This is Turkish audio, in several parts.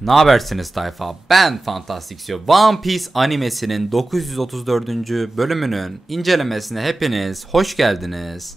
Ne habersiniz tayfa? Ben Fantastic One Piece animesinin 934. bölümünün incelemesine hepiniz hoş geldiniz.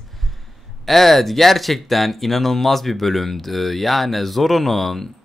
Evet gerçekten inanılmaz bir bölümdü. Yani Zoro'nun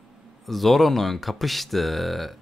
Zoro'nun kapıştığı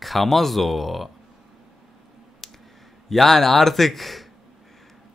Kamazo yani artık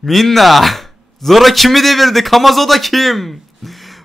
Minna Zoro kimi devirdi? Kamazo da kim?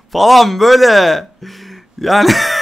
Falan böyle. Yani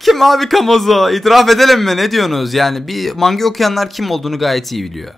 kim abi Kamazo? İtiraf edelim mi? Ne diyorsunuz? Yani bir manga okuyanlar kim olduğunu gayet iyi biliyor.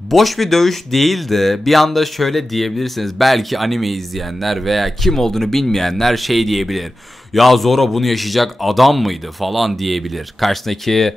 Boş bir dövüş değildi. Bir anda şöyle diyebilirsiniz. Belki anime izleyenler veya kim olduğunu bilmeyenler şey diyebilir. Ya Zoro bunu yaşayacak adam mıydı falan diyebilir. Karşısındaki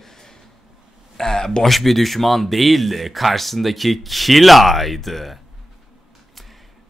e, boş bir düşman değildi. Karşısındaki Killa'ydı.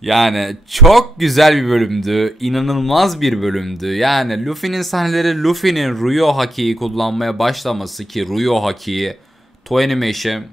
Yani çok güzel bir bölümdü. İnanılmaz bir bölümdü. Yani Luffy'nin sahneleri Luffy'nin Ruyo Haki'yi kullanmaya başlaması ki Ruyo Haki'yi Toy Animation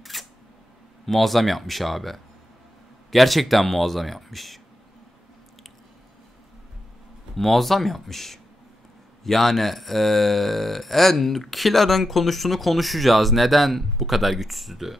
muazzam yapmış abi. Gerçekten muazzam yapmış. Muazzam yapmış. Yani ee, en Killer'ın konuştuğunu konuşacağız. Neden bu kadar güçsüzdü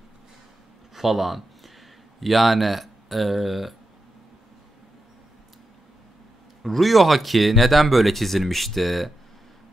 falan. Yani eee Ruyo Haki neden böyle çizilmişti?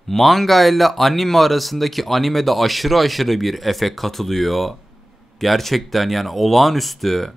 Manga ile anime arasındaki animede aşırı aşırı bir efekt katılıyor. Gerçekten yani olağanüstü.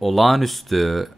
Olağanüstü.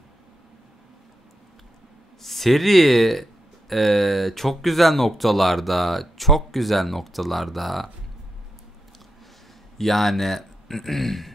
Seri e, çok güzel noktalarda. Çok güzel noktalarda. Yani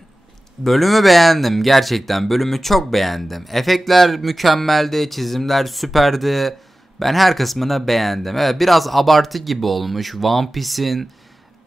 Bölümü beğendim gerçekten. Bölümü çok beğendim. Efektler mükemmeldi, çizimler süperdi. Ben her kısmını beğendim. Evet biraz abartı gibi olmuş. One Piece'in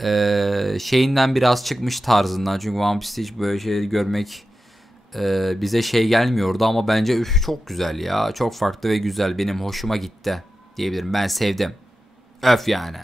e, şeyinden biraz çıkmış tarzından. Çünkü One Piece'te hiç böyle şeyleri görmek e, bize şey gelmiyordu ama bence üf çok güzel ya. Çok farklı ve güzel. Benim hoşuma gitti diyebilirim. Ben sevdim. Öf yani.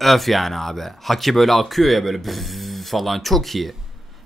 Öf yani abi. Haki böyle akıyor ya böyle falan çok iyi.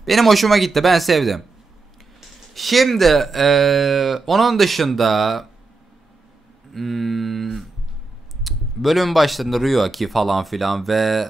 Benim hoşuma gitti. Ben sevdim. Şimdi ee, onun dışında hmm, bölüm başlarında Ryuaki falan filan ve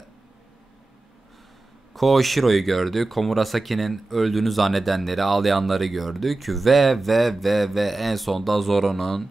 Kooshiro'yu gördük. Komurasaki'nin öldüğünü zannedenleri, ağlayanları gördük. Ve ve ve ve en sonda Zoro'nun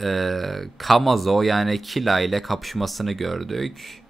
e, Kamazo yani Killa ile kapışmasını gördük.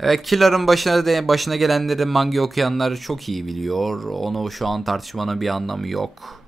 Evet Killer'ın başına de, başına gelenleri manga okuyanlar çok iyi biliyor. Onu şu an tartışmanın bir anlamı yok.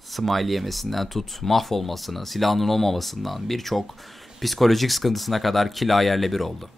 Smiley yemesinden tut mahvolmasını, silahının olmamasından birçok psikolojik sıkıntısına kadar kila yerle bir oldu.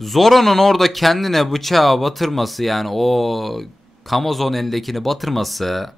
Zoro'nun orada kendine bıçağı batırması yani o Kamazon elindekini batırması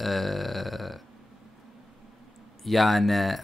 ee, yani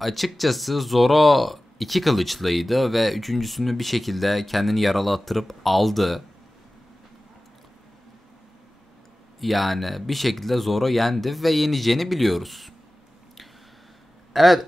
açıkçası Zoro iki kılıçlıydı ve üçüncüsünü bir şekilde kendini yaralı attırıp aldı. Yani bir şekilde Zoro yendi ve yeneceğini biliyoruz. Evet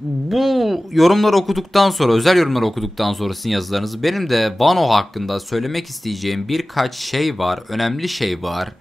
bu yorumları okuduktan sonra özel yorumları okuduktan sonra sizin yazılarınızı benim de Wano hakkında söylemek isteyeceğim birkaç şey var. Önemli şey var.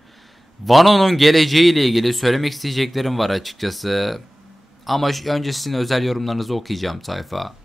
Wano'nun geleceğiyle ilgili söylemek isteyeceklerim var açıkçası. Ama önce sizin özel yorumlarınızı okuyacağım sayfa.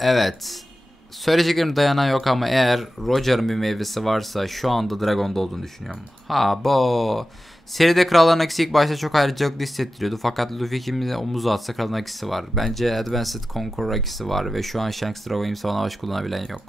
Evet. Söyleyeceklerim dayanan yok ama eğer Roger'ın bir meyvesi varsa şu anda Dragon'da olduğunu düşünüyorum. Ha bu. Seride Kralların Akisi ilk başta çok ayrıcalıklı hissettiriyordu. Fakat Luffy kimine omuz atsa Kralın Akisi var. Bence Advanced Conqueror Akisi var ve şu an Shanks Dragon imsa savaş kullanabilen yok.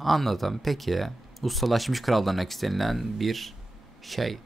Anladım. Peki. Ustalaşmış Kralların Akisi denilen bir şey.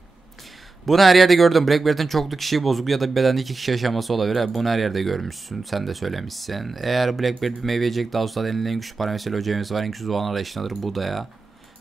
Bunu her yerde gördüm. Blackbeard'in çoklu kişiyi bozuk ya da bir bedende iki kişi yaşaması olabilir. Bunu her yerde görmüşsün. Sen de söylemişsin. Eğer Blackbeard bir meyve yiyecek daha usta en güçlü parametreli hocamız var. En güçlü olan arayışını alır. Buda'ya.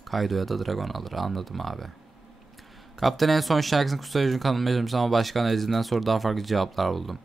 Kaido'ya da Dragon alır. Anladım abi. Kaptan en son şarkısını kutlayıcının kanalına yazmış ama başkan izinden sonra daha farklı cevaplar buldum.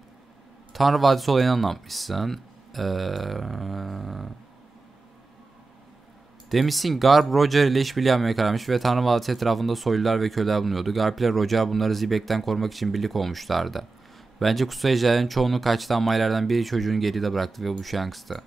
Tanrı Vadisi olayını anlatmışsın. Eee... Demişsin Garp Roger ile işbirliği yapmaya kararmış ve Tanrı Vadisi etrafında soylular ve köleler bulunuyordu. Garp ile Roger bunları Zibek'ten korumak için birlik olmuşlardı. Bence kutsal ejderlerin çoğunu kaçtı ama aylardan biri çocuğunu geride bıraktı ve bu Shanks'tı.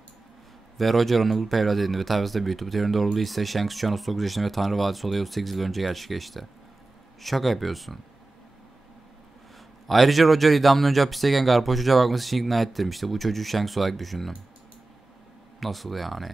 Ve Roger onu bulup evlat edindi ve tayfasında büyüttü. Bu teorinin doğruluğu ise Shanks şu an 39 yaşında ve Tanrı Vadisi olayı 38 yıl önce gerçekleşti. Şaka yapıyorsun. Ayrıca Roger idamdan önce hapisteyken Garpo çocuğa bakması için ikna ettirmişti. Bu çocuğu Shanks olarak düşündüm. Nasıl yani?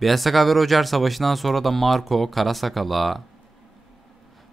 Beyaz Sakal ve Roger savaşından sonra da Marco, Kara Sakal'a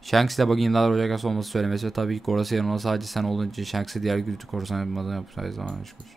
Shanks ile Bug'in yıllar Roger olması söylemesi ve tabii ki Coruscant yanına sadece sen olunca Shanks'e diğer güdütü Coruscant yapmadan yaptığı zaman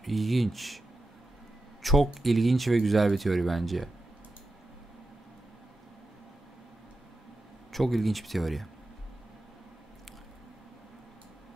İlginç. Çok ilginç ve güzel bir teori bence. Çok ilginç bir teori.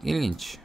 İlginç.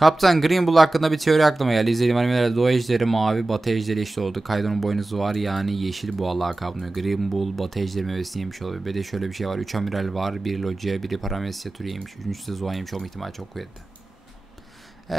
Kaptan Green Bull hakkında bir teori aklıma geldi. İzlediğim animelerde Doğu Ejderi mavi, Batı Ejderi eşit oldu. Kaido'nun boynuzu var yani yeşil bu lakabını. Green Bull, Batı Ejderi meyvesini yemiş olabilir. Bir de şöyle bir şey var. Üç amiral var. Biri Logia, biri Paramecia türü yemiş. Üçüncüsü de Zoan yemiş olma ihtimali çok kuvvetli.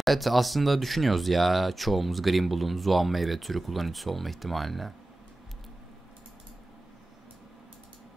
Evet aslında düşünüyoruz ya çoğumuz Green Bull'un Zoan meyve türü kullanıcısı olma ihtimaline.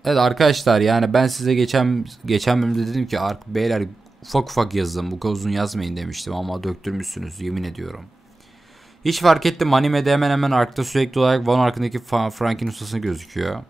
Evet arkadaşlar yani ben size geçen geçen bölümde dedim ki beyler ufak ufak yazın bu kadar uzun yazmayın demiştim ama döktürmüşsünüz yemin ediyorum. Hiç fark ettim animede hemen hemen arkta sürekli olarak Van Ark'ındaki Frank'in ustasını gözüküyor.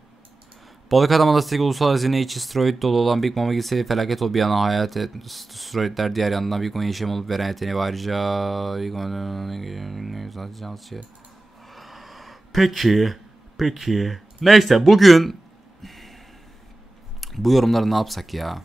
Balık Adam Adası'ndaki ulusal hazine içi steroid dolu olan Big Mama gitseydi felaket o bir yana hayat et. Steroidler diğer yandan Big Mama yaşam olup veren yeteneği var. Peki. Peki. Neyse bugün bu yorumları ne yapsak ya?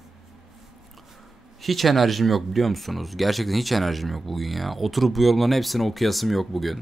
Hiç enerjim yok biliyor musunuz? Gerçekten hiç enerjim yok bugün ya. Oturup bu yorumların hepsini okuyasım yok bugün.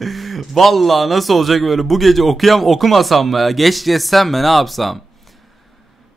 Vallahi nasıl olacak böyle bu gece okuyam okumasam mı ya? Geç geçsem mi ne yapsam?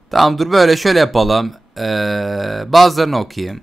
Tamam dur böyle şöyle yapalım. Ee, bazılarını okuyayım.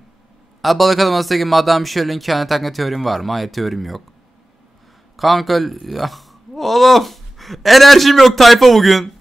Abi balık adam hastaki madem bir şöyle kehanet hakkında teorim var mı? Hayır teorim yok. Kanka oğlum enerjim yok tayfa bugün.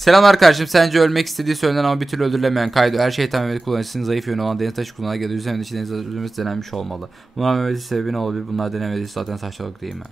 Selam arkadaşım. Sence ölmek istediği söylenen ama bir türlü öldürülemeyen Kaydo her şeyi tam Mehmet kullanıcısının zayıf yönü olan deniz taşı kullanarak ya da üzerinde için deniz öldürülmesi denenmiş olmalı. Bunlar Mehmet'in sebebi ne olabilir? Bunlar denemediği zaten saçmalık değil mi?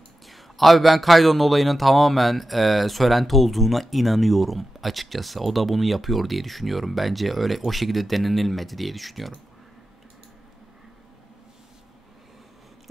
Abi ben Kaido'nun olayının tamamen e, söylenti olduğuna inanıyorum açıkçası. O da bunu yapıyor diye düşünüyorum. Bence öyle o şekilde denenilmedi diye düşünüyorum.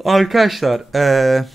Arkadaşlar e,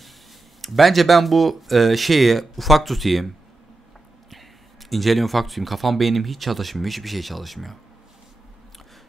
bence ben bu e, şeyi ufak tutayım. İnceleyeyim ufak tutayım. Kafam beynim hiç çalışmıyor. Hiçbir şey çalışmıyor.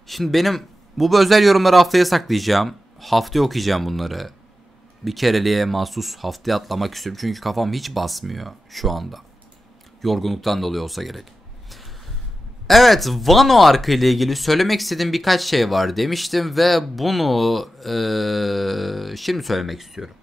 Şimdi benim bu özel yorumları haftaya saklayacağım. Haftaya okuyacağım bunları bir kereliğe mahsus haftaya atlamak istiyorum. Çünkü kafam hiç basmıyor şu anda. Yorgunluktan dolayı olsa gerek. Evet Vano arka ile ilgili söylemek istediğim birkaç şey var demiştim ve bunu e, şimdi söylemek istiyorum.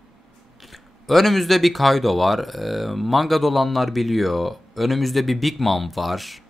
Önümüzde bir Kaido var. E, manga dolanlar biliyor. Önümüzde bir Big Mom var.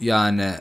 Yani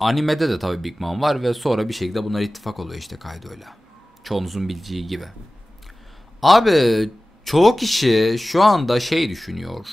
Animede de tabii Big Mom var ve sonra bir şekilde bunlar ittifak oluyor işte Kaido'yla. Çoğunuzun bildiği gibi. Abi çoğu kişi şu anda şey düşünüyor.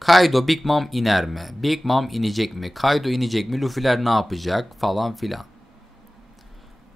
Kaido Big Mom iner mi? Big Mom inecek mi? Kaido inecek mi? Luffy'ler ne yapacak? Falan filan.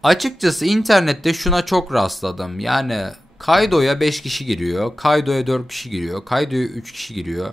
Açıkçası internette şuna çok rastladım. Yani Kaido'ya 5 kişi giriyor. Kaido'ya 4 kişi giriyor. Kaido'ya 3 kişi giriyor.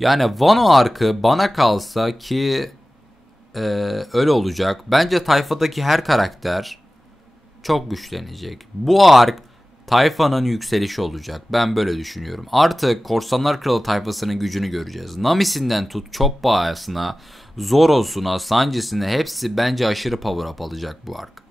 Yani Wano arkı bana kalsa ki e, öyle olacak. Bence tayfadaki her karakter çok güçlenecek. Bu ark tayfanın yükselişi olacak. Ben böyle düşünüyorum. Artık Korsanlar Kralı tayfasının gücünü göreceğiz. Nami'sinden tut Choppa'sına, Zoro'suna, Sanji'sine hepsi bence aşırı power up alacak bu ark.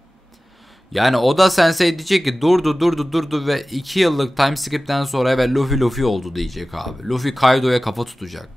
Yani o da Sensei diyecek ki durdu durdu durdu ve 2 yıllık time skip'ten sonra evet Luffy Luffy oldu diyecek abi. Luffy Kaido'ya kafa tutacak.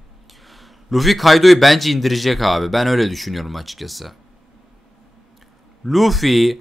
Luffy Kaido'yu bence indirecek abi. Ben öyle düşünüyorum açıkçası. Luffy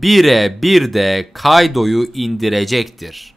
1'e 1'de Kaido'yu indirecektir.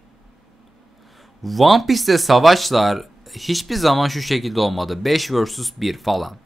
One Piece'te savaşlar hiçbir zaman şu şekilde olmadı. 5 vs 1 falan.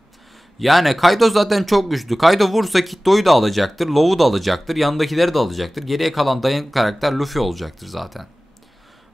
Yani Kaido zaten çok güçlü. Kaido vursa Kitto'yu da alacaktır. Low'u da alacaktır. Yanındakileri de alacaktır. Geriye kalan dayanıklı karakter Luffy olacaktır zaten.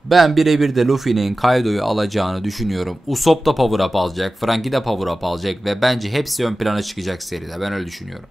Ben birebir de Luffy'nin Kaido'yu alacağını düşünüyorum. Usopp da power up alacak. Franky de power up alacak. Ve bence hepsi ön plana çıkacak seride. Ben öyle düşünüyorum.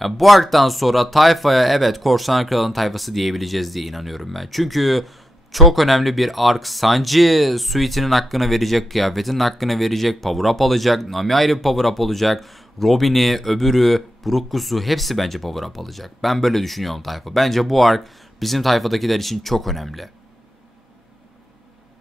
Yani bu arktan sonra tayfaya evet Korsan Kralı'nın tayfası diyebileceğiz diye inanıyorum ben. Çünkü çok önemli bir ark. Sanji suite'inin hakkını verecek, kıyafetinin hakkını verecek, power up alacak, Nami ayrı bir power up olacak. Robin'i, öbürü, Brookus'u hepsi bence power up alacak. Ben böyle düşünüyorum tayfa. Bence bu ark bizim tayfadakiler için çok önemli.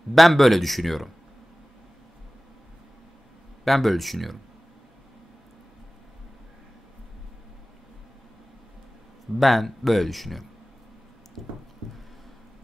Ben böyle düşünüyorum. Ben böyle düşünüyorum. Ben böyle düşünüyorum.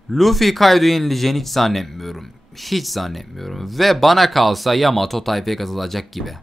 Luffy Kaido'yu yenileceğini hiç zannetmiyorum. Hiç zannetmiyorum. Ve bana kalsa Yamato tayfaya katılacak gibi.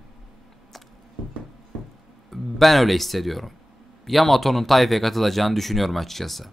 Ben öyle hissediyorum. Yamato'nun tayfaya katılacağını düşünüyorum açıkçası.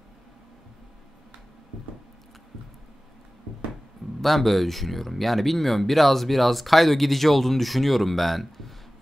Ben böyle düşünüyorum. Yani bilmiyorum biraz biraz Kaido gidici olduğunu düşünüyorum ben.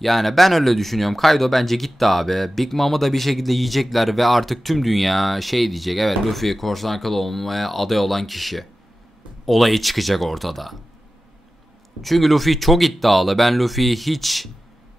Yani ben öyle düşünüyorum. Kaido bence gitti abi. Big Mom'u da bir şekilde yiyecekler ve artık tüm dünya şey diyecek. Evet Luffy korsan kral olmaya aday olan kişi. Olayı çıkacak ortada. Çünkü Luffy çok iddialı. Ben Luffy'yi hiç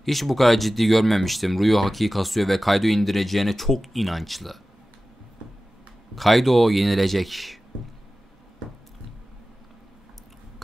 hiç bu kadar ciddi görmemiştim. Ryu Haki kasıyor ve Kaido indireceğine çok inançlı. Kaido yenilecek.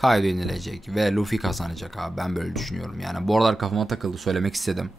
Kaido yenilecek ve Luffy kazanacak abi. Ben böyle düşünüyorum. Yani bu aralar kafama takıldı söylemek istedim.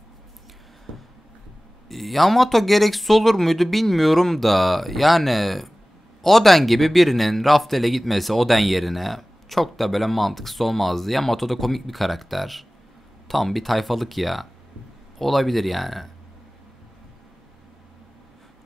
Yamato gereksiz olur muydu bilmiyorum da yani Oden gibi birinin Raftel'e gitmesi Oden yerine çok da böyle mantıksız olmazdı. Yamato da komik bir karakter. Tam bir tayfalık ya. Olabilir yani.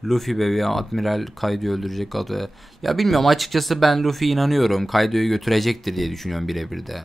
Luffy bebeği Admiral Kaido'yu öldürecek Kaido'ya. Ya bilmiyorum açıkçası ben Luffy inanıyorum. Kaido'yu götürecektir diye düşünüyorum birebir de.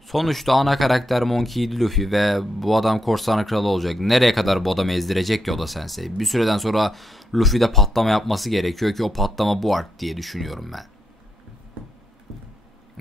Sonuçta ana karakter Monkey Luffy ve bu adam korsan kralı olacak. Nereye kadar bu adamı ezdirecek ki o da sensei? Bir süreden sonra Luffy'de patlama yapması gerekiyor ki o patlama bu art diye düşünüyorum ben.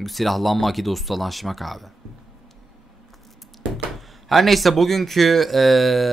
Silahlanmak ki de ustalaşmak abi. Her neyse bugünkü e,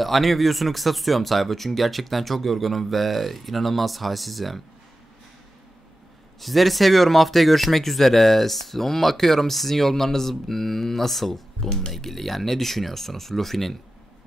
anime videosunu kısa tutuyorum sayfa. Çünkü gerçekten çok yorgunum ve inanılmaz halsizim. Sizleri seviyorum. Haftaya görüşmek üzere. Bakıyorum sizin yorumlarınız nasıl bununla ilgili. Yani ne düşünüyorsunuz Luffy'nin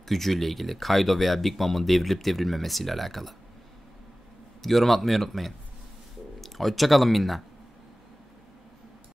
gücüyle ilgili. Kaido veya Big Mom'un devrilip devrilmemesiyle alakalı. Yorum atmayı unutmayın. Hoşçakalın minna.